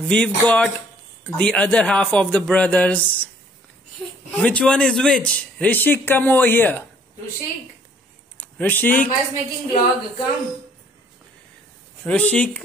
We've got the other half of the brothers. Which one is which? Rishik, come over here. Rushik, Rishik, Mama is making vlog. Come. Rishik,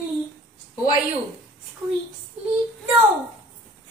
Who are you? Squeak sleep. No.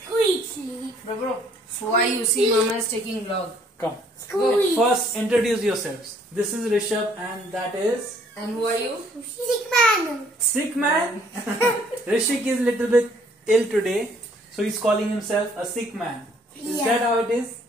Squeak sleep. Bro, bro. Who are you? See, Mama is taking vlog. come. Squeak. First, introduce yourselves. This is Rishabh, and that is And who are you? Sick man. Sick Man. Rishik is a little bit ill today, so he's calling himself a sick man. Is Yeah. that how it is?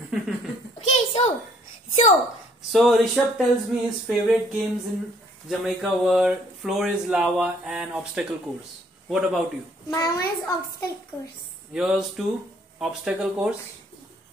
Okay, so, so, So Rishabh tells me his favorite games in Jamaica were floor is lava and obstacle course. What about you? my one is obstacle course. Yours too? Obstacle course?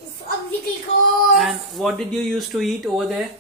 It's obstacle course. And what did you used to eat over there?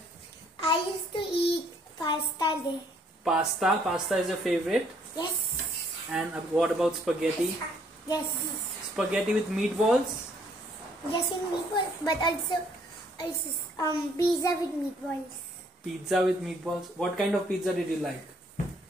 I used to eat pasta there. Pasta. Pasta is your favorite. Yes. And uh, what about spaghetti? Yes. Spaghetti with meatballs? Yes, in meatballs, but also, also um, pizza with meatballs. Pizza with meatballs. What kind of pizza did you like?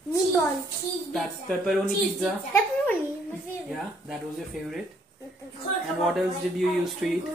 Meatballs. Cheese pizza. That pepperoni pizza? Pepperoni, my favorite. Yeah, that was your favorite. And what else did you used to eat?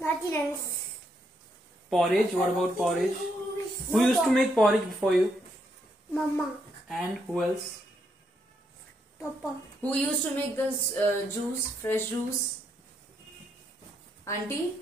Nothing else. Porridge. What about porridge? Who used to make porridge before you? Mama, And who else? Papa. Who used to make this uh, juice, fresh juice? Auntie?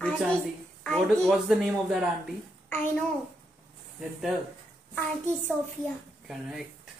Which Auntie- auntie? What is, auntie- what's the name of that auntie? I know. Then tell. Auntie Sophia. Correct.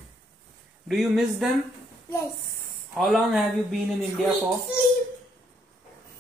Do you miss them? Yes. How long have you been in India for? Sleep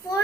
for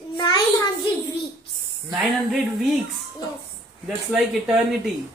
900 weeks. 900 weeks. Yes. That's like eternity.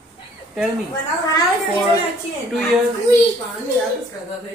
Tell me. For For two years.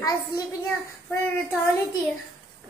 I'll sleep in here for eternity.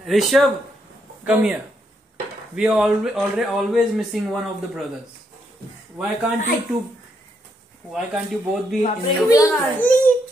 Rishabh, come here. We are already always missing one of the brothers. Why can't you two? Why can't you both be in the sleep?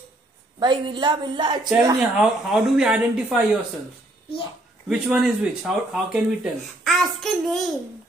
By Villa, Villa. Tell me how how do we identify yourselves? Yeah. Which one is which? How how can we tell? Ask a name.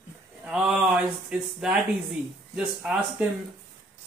Ah, oh, it's it's that easy. Just ask them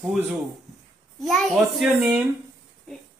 who's who. Yeah. What's your name?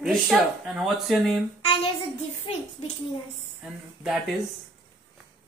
Rishabh. And what's your name? And there's a difference between us. And that is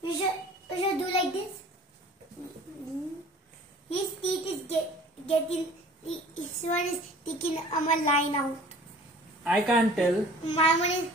We should, we should do like this. His teeth is get, getting, his one is taking um, a line out. I can't tell. My one is,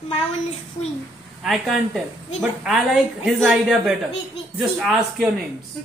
my one is full. I can't tell. But I like his idea better. Wait, wait, Just see. ask your names.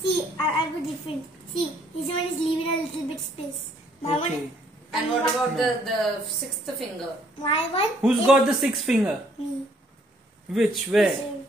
See, I, I have a different. See, his one is leaving a little bit space. My one, Okay. And what about the, the sixth finger? my one. Who's is got the sixth finger? me? Which? Where?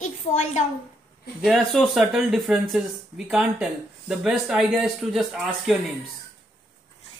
It fall down. There are so subtle differences. We can't tell. The best idea is to just ask your names.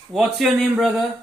What's your name, brother?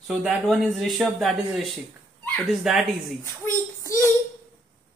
So that one is Rishabh, that is Rishik. It is that easy. Squeaky. sleep.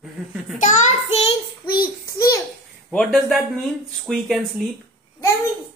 Stop saying squeak sleep. What does that mean? Squeak and sleep? That means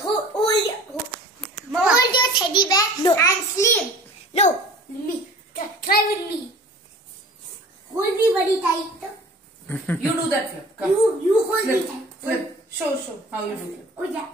hold, hold, your- hold, hold your teddy bear and sleep. No, me. Try, try with me. Hold me very tight. You do that flip. Come. You you hold me tight. Flip. Show, show how you do flip. Oh yeah.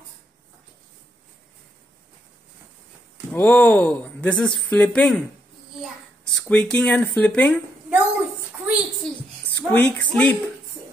Oh, this is flipping. Yeah. Squeaking and flipping. No, squeak sleep. Squeak No, sleep.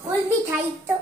Hold, hold me tight.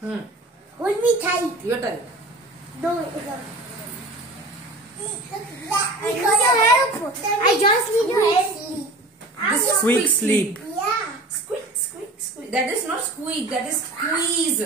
Hmm. Hold me tight. Your time. No, it isn't. I need your help. I just need your help. This is Squeak sleep. Yeah. Squeak, squeak, squeak. That is not squeak, that is squeeze.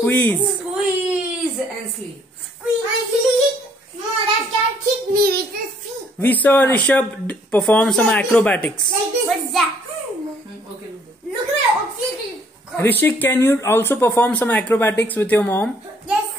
Squeeze. Squeeze and sleep. Squeak. sleep. No, that cat kicked me with his feet. We saw Rishabh perform some acrobatics. Like this. What's that? Hmm, Okay, look at my obstacle. Rishik, can you also perform some acrobatics with your mom? Yes.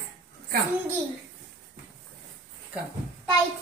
Come. Singing. Come. Tight.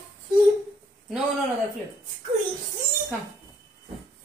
No, no, no, that flip. Sleep. Come.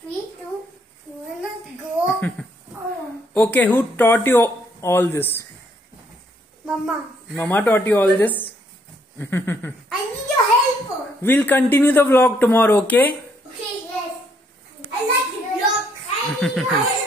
Three, two, one, go. oh. Okay, who taught you all this? Mama. Mama taught you all this? I need your help. We'll continue the vlog tomorrow, okay? Okay, yes. I like vlog.